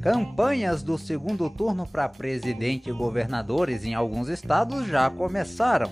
Campanhas do segundo turno para presidente e governadores em alguns estados já começaram.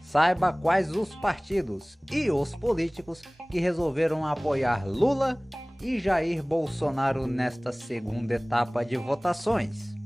Saiba quais os partidos e os políticos que resolveram apoiar Lula e Jair Bolsonaro nesta segunda etapa de votações.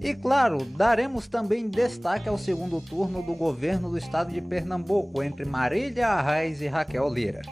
E claro, daremos também destaque ao segundo turno do governo do estado de Pernambuco entre Marília Arraes e Raquel Lira.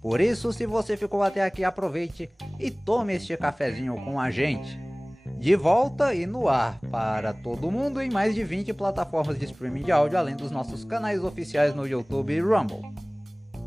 Por isso, se você ficou até aqui, aproveite e tome este cafezinho com a gente. De volta e no ar para todo mundo em mais de 20 plataformas de streaming de áudio, além dos nossos canais oficiais no YouTube e Rumble.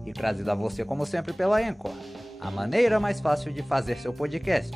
E trazido a você, como sempre, pela Anchor, a maneira mais fácil de fazer seu podcast.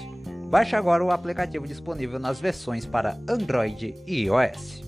Baixe agora o aplicativo disponível nas versões para Android e iOS.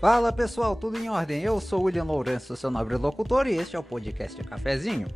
Fala pessoal, tudo em ordem? Eu sou William Lourenço, seu nobre locutor, e este é o podcast Cafezinho.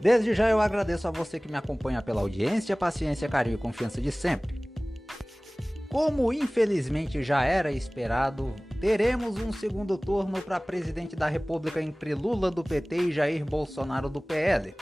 Desde já eu agradeço a você que me acompanha pela audiência, paciência, carinho e confiança de sempre. Como infelizmente já era esperado, teremos um segundo turno para presidente da República entre Lula do PT e Jair Bolsonaro do PL.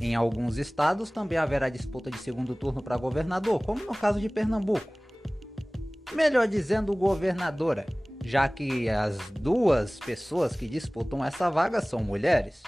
Em alguns estados também haverá disputa de segundo turno para governador, como no caso de Pernambuco. Melhor dizendo, governadora, já que as duas pessoas que disputam essa vaga são mulheres.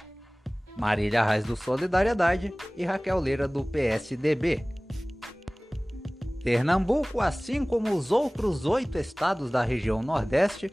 Marília Reis do Solidariedade e Raquel Leira do PSDB. Pernambuco, assim como os outros oito estados da região Nordeste,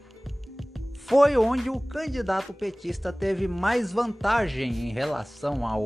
foi onde o candidato petista teve mais vantagem em relação ao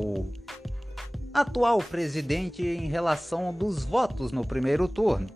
atual presidente em relação dos votos no primeiro turno.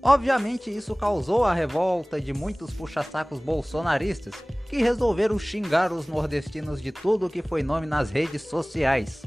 Obviamente, isso causou a revolta de muitos puxa-sacos bolsonaristas que resolveram xingar os nordestinos de tudo que foi nome nas redes sociais.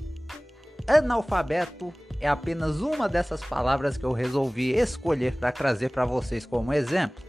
Analfabeto, é apenas uma dessas palavras que eu resolvi escolher para trazer para vocês como exemplo.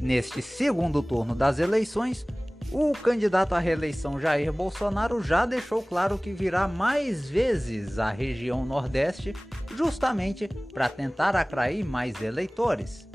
Neste segundo turno das eleições, o candidato à reeleição Jair Bolsonaro já deixou claro que virá mais vezes à região Nordeste, justamente para tentar atrair mais eleitores.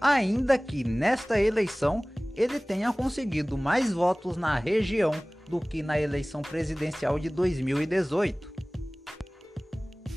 Ainda que nesta eleição ele tenha conseguido mais votos na região do que na eleição presidencial de 2018.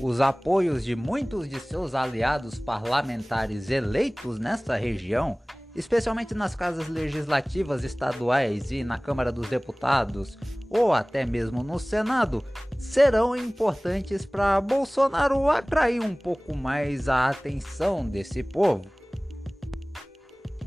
Os apoios de muitos de seus aliados parlamentares eleitos nessa região, especialmente nas casas legislativas estaduais e na Câmara dos Deputados, ou até mesmo no Senado, serão importantes para Bolsonaro atrair um pouco mais a atenção desse povo.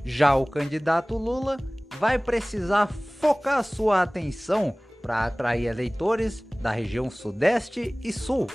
Já o candidato Lula vai precisar focar sua atenção para atrair eleitores da região Sudeste e Sul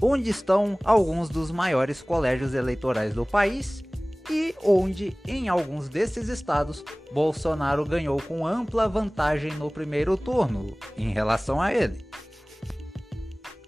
onde estão alguns dos maiores colégios eleitorais do país e onde, em alguns desses estados, Bolsonaro ganhou com ampla vantagem no primeiro turno em relação a ele.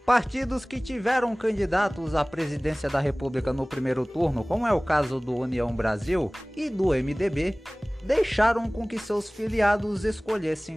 Partidos que tiveram candidatos à presidência da República no primeiro turno, como é o caso do União Brasil e do MDB, deixaram com que seus filiados escolhessem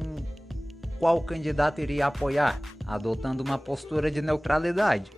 qual candidato iria apoiar, adotando uma postura de neutralidade.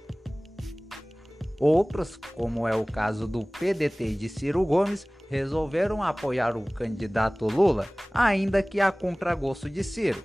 Outros, como é o caso do PDT de Ciro Gomes, resolveram apoiar o candidato Lula, ainda que a contragosto de Ciro.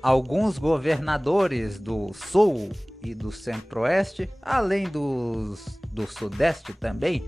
Alguns governadores do Sul e do Centro-Oeste, além dos do Sudeste também,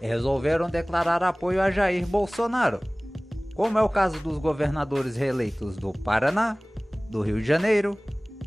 resolveram declarar apoio a Jair Bolsonaro, como é o caso dos governadores reeleitos do Paraná, do Rio de Janeiro,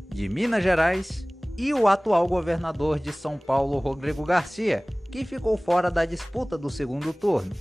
de Minas Gerais e o atual governador de São Paulo, Rodrigo Garcia, que ficou fora da disputa do segundo turno.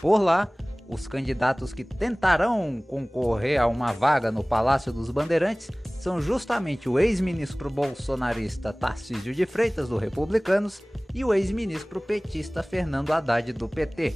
Por lá, os candidatos que tentarão concorrer a uma vaga no Palácio dos Bandeirantes são justamente o ex-ministro bolsonarista Tarcísio de Freitas, do Republicanos, e o ex-ministro petista Fernando Haddad, do PT.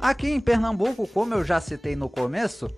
Aqui em Pernambuco, como eu já citei no começo,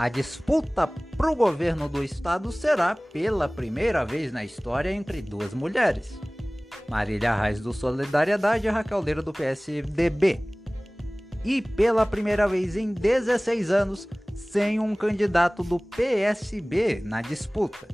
a disputa para o governo do estado será pela primeira vez na história entre duas mulheres. Marília Reis do Solidariedade e Raquel Leira do PSDB. E pela primeira vez em 16 anos sem um candidato do PSB na disputa.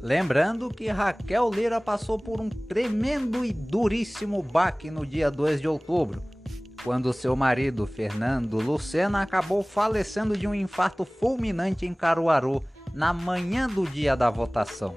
Lembrando que Raquel Lira passou por um tremendo e duríssimo baque no dia 2 de outubro, quando seu marido, Fernando Lucena, acabou falecendo de um infarto fulminante em Caruaru na manhã do dia da votação.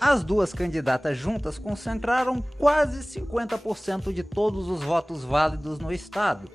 As duas candidatas juntas concentraram quase 50% de todos os votos válidos no estado.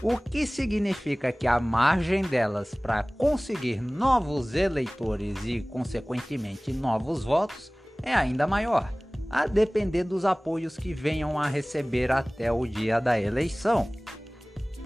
O que significa que a margem delas para conseguir novos eleitores e, consequentemente, novos votos é ainda maior, a depender dos apoios que venham a receber até o dia da eleição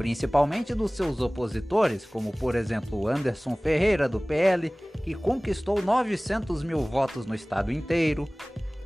principalmente dos seus opositores, como por exemplo Anderson Ferreira do PL, que conquistou 900 mil votos no estado inteiro,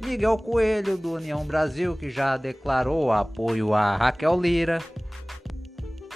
Miguel Coelho do União Brasil, que já declarou apoio a Raquel Lira.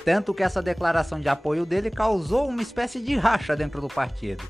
Tanto que essa declaração de apoio dele causou uma espécie de racha dentro do partido.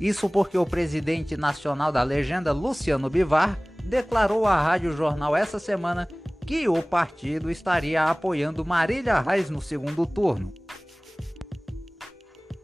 Isso porque o presidente nacional da legenda, Luciano Bivar, declarou à Rádio Jornal essa semana que o partido estaria apoiando Marília Reis no segundo turno.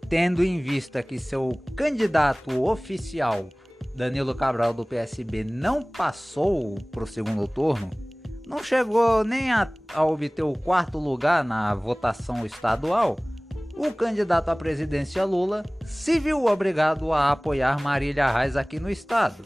Tendo em vista que seu candidato oficial, Danilo Cabral do PSB, não passou para o segundo turno, não chegou nem a, a obter o quarto lugar na votação estadual, o candidato à presidência Lula se viu obrigado a apoiar Marília Reis aqui no estado.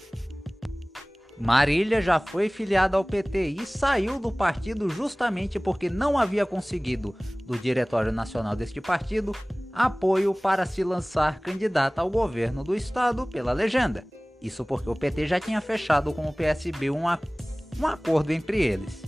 Marília já foi filiada ao PT e saiu do partido justamente porque não havia conseguido, do Diretório Nacional deste partido, apoio para se lançar candidata ao governo do estado pela legenda. Isso porque o PT já tinha fechado com o PSB um, um acordo entre eles.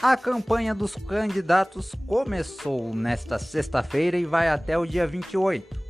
A campanha dos candidatos começou nesta sexta-feira e vai até o dia 28,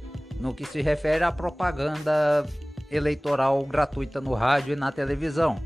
no que se refere à propaganda eleitoral gratuita no rádio e na televisão.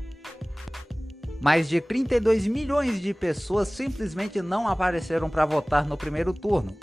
Mais de 32 milhões de pessoas simplesmente não apareceram para votar no primeiro turno,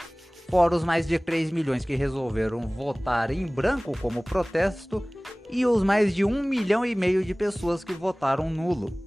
fora os mais de 3 milhões que resolveram votar em branco como protesto e os mais de 1 milhão e meio de pessoas que votaram nulo.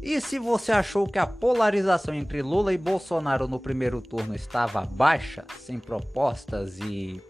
E se você achou que a polarização entre Lula e Bolsonaro no primeiro turno estava baixa, sem propostas e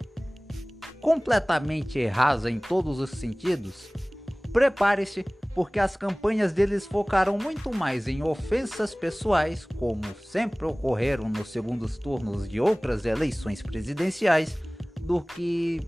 completamente rasa em todos os sentidos, prepare-se porque as campanhas deles focaram muito mais em ofensas pessoais, como sempre ocorreram nos segundos turnos de outras eleições presidenciais, do que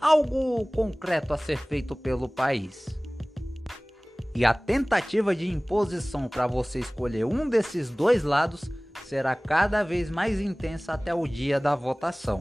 algo concreto a ser feito pelo país. E a tentativa de imposição para você escolher um desses dois lados será cada vez mais intensa até o dia da votação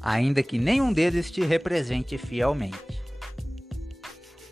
ainda que nenhum deles te represente fielmente.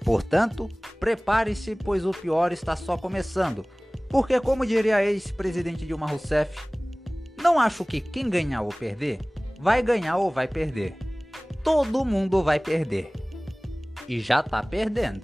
Portanto, prepare-se, pois o pior está só começando. Porque, como diria a ex-presidente Dilma Rousseff, não acho que quem ganhar ou perder, vai ganhar ou vai perder. Todo mundo vai perder. E já tá perdendo.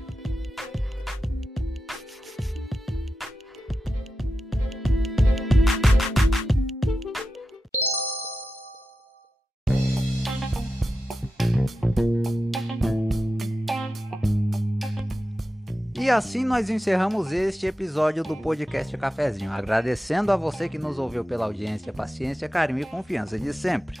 E assim nós encerramos este episódio do podcast Cafezinho, agradecendo a você que nos ouviu pela audiência, paciência, carinho e confiança de sempre.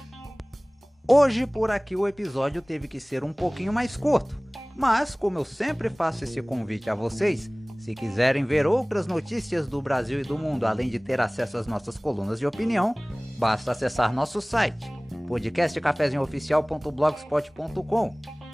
Hoje por aqui o episódio teve que ser um pouquinho mais curto, mas como eu sempre faço esse convite a vocês, se quiserem ver outras notícias do Brasil e do mundo, além de ter acesso às nossas colunas de opinião, basta acessar nosso site podcastcafezinhooficial.blogspot.com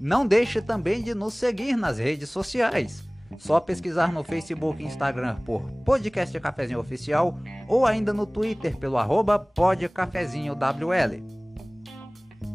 não deixe também de nos seguir nas redes sociais. Só pesquisar no Facebook e Instagram por Podcast Cafezinho Oficial ou ainda no Twitter pelo arroba PodCafezinhoWL.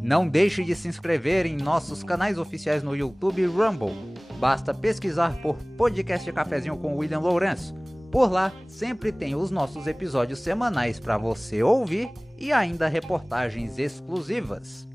Não deixe de se inscrever em nossos canais oficiais no YouTube e Rumble. Basta pesquisar por Podcast Cafezinho com William Lourenço. Por lá sempre tem os nossos episódios semanais para você ouvir e ainda reportagens exclusivas.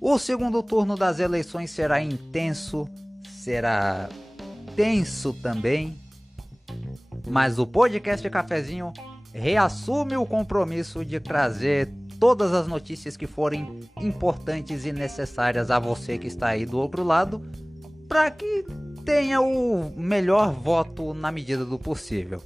O segundo turno das eleições será intenso, será tenso também, mas o podcast Cafezinho reassume o compromisso de trazer todas as notícias que forem importantes e necessárias a você que está aí do outro lado, para que tenha o melhor voto na medida do possível.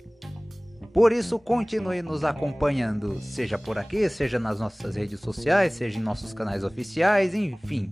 Por isso, continue nos acompanhando, seja por aqui, seja nas nossas redes sociais, seja em nossos canais oficiais, enfim,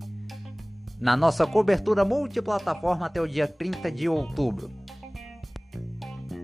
na nossa cobertura multiplataforma até o dia 30 de outubro.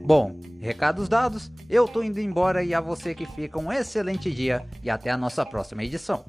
Bom, recados dados, eu tô indo embora e a você que fica um excelente dia e até a nossa próxima edição.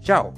Tchau!